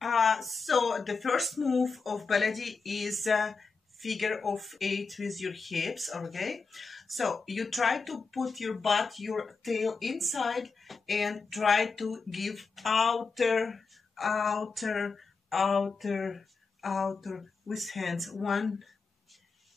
Uh, so the first move of baladi is uh, figure of eight with your hips, okay? So you try to put your butt, your tail inside and try to give outer, outer, outer, outer with hands. One,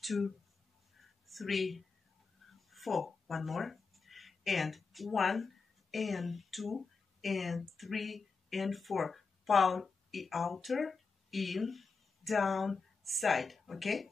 two, three, four. One more. And one, and two, and three, and four. Palm outer, in, down, side. Okay?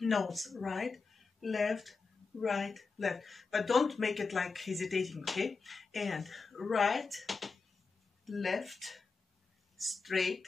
Nose, right, left, right, left. But don't make it like hesitating, okay? And right, left, straight,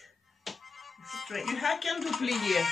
straight. You can do plié.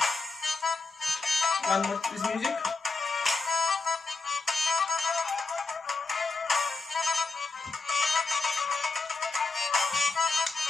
One more with music.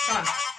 Come on.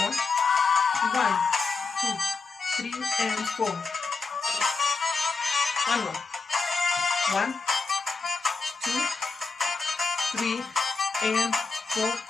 One. One, two, three, and four. One more. One, two, three, and four.